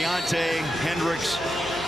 Keyonte, Hendricks,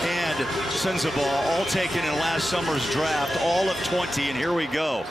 and Sensabaugh all taken in last summer's draft, all of 20, and here we go.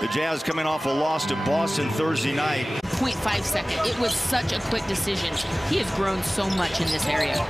The Jazz coming off a loss to Boston Thursday night. 0.5 second. It was such a quick decision. He has grown so much in this area.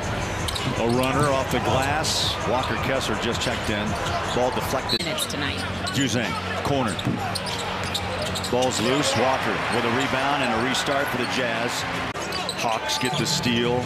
A runner off the glass. Walker Kessler just checked in. Ball deflected. Minutes tonight. Juzang, corner. Ball's loose. Walker with a rebound and a restart for the Jazz. Hawks get the steal.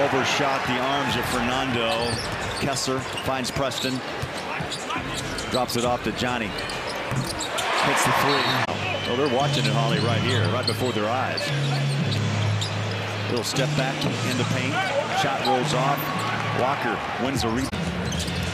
Overshot the arms of Fernando. Kessler finds Preston. Drops it off to Johnny. Hits the three. Oh, they're watching it, Holly, right here, right before their eyes. Little step back in the paint. Shot rolls off. Walker wins the rebound.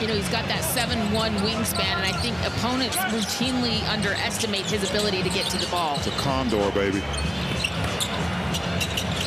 You know, he's got that 7-1 wingspan, and I think opponents routinely underestimate his ability to get to the ball. It's a condor, baby.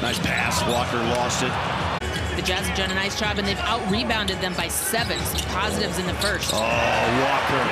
Nice pass. Walker lost it. The Jazz have done a nice job, and they've out-rebounded them by seven. Some positives in the first. Oh, Walker.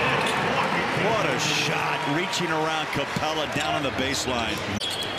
What a shot. Reaching around Capela down on the baseline.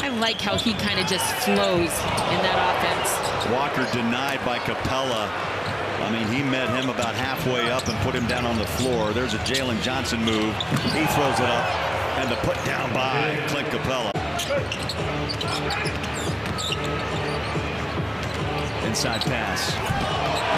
I like how he kind of just flows in that offense. Walker denied by Capela. I mean, he met him about halfway up and put him down on the floor. There's a Jalen Johnson move. He throws it up. And the put down by Clint Capela. Inside pass.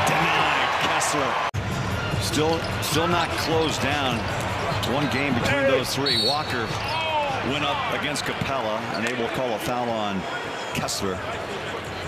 Denied. Kessler. Still, still not closed down. One game between those three. Walker went up against Capela, and they will call a foul on Kessler.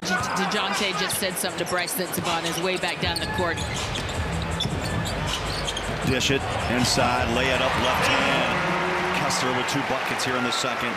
DeJounte just said something to Brice Sensabaugh on his way back down the court. Dish it inside, lay it up left hand. Kessler with two buckets here in the second.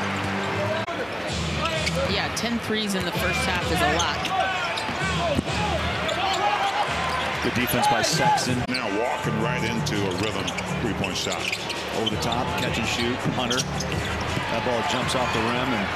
Yeah, 10 threes in the first half is a lot. Good defense by Sexton. Now walking right into a rhythm three-point shot. Over the top, catch and shoot. Hunter. That ball jumps off the rim, and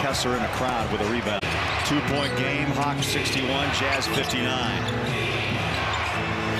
Kessler in a crowd with a rebound. Two-point game, Hawks 61, Jazz 59.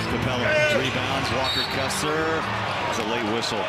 Capela rebounds, Walker Kessler. It's a late whistle.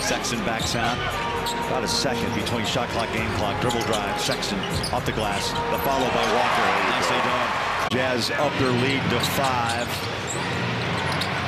Sexton backs out. About a second between shot clock, game clock. Dribble drive, Sexton off the glass. The follow by Walker. Nicely done. Jazz up their lead to five.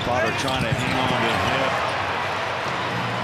Potter trying to hang on to hip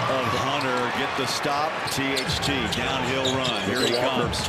of Hunter. Get the stop. THT downhill run. Here he comes.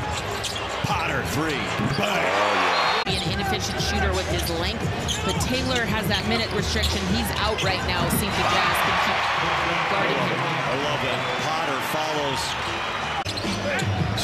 Potter three. Bang. Be an inefficient shooter with his length, but Taylor has that minute restriction. He's out right now. seems to the Jazz can keep guarding him. I love that. Potter follows.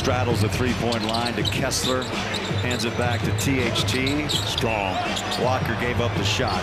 Straddles the three-point line to Kessler. Hands it back to THT. Strong. Walker gave up the shot.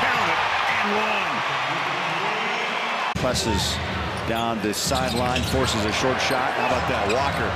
Count it and one. Presses down the sideline, forces a short shot. How about that? Walker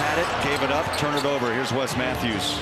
had it, gave it up, turn it over. Here's Wes Matthews.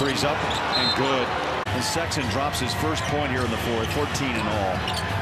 Three's up and good. And Sexton drops his first point here in the fourth, 14 in all.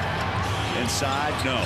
Inside, no.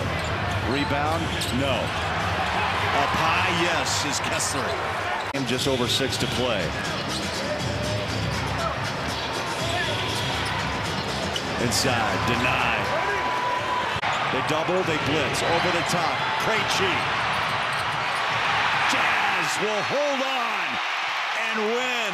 Rebound, no. Up high, yes, is Kessler. And just over six to play. Inside, denied. They double, they blitz, over the top. Krejci. Jazz will hold on and win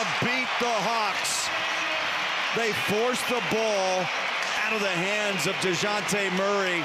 and beat the Hawks. They force the ball out of the hands of DeJounte Murray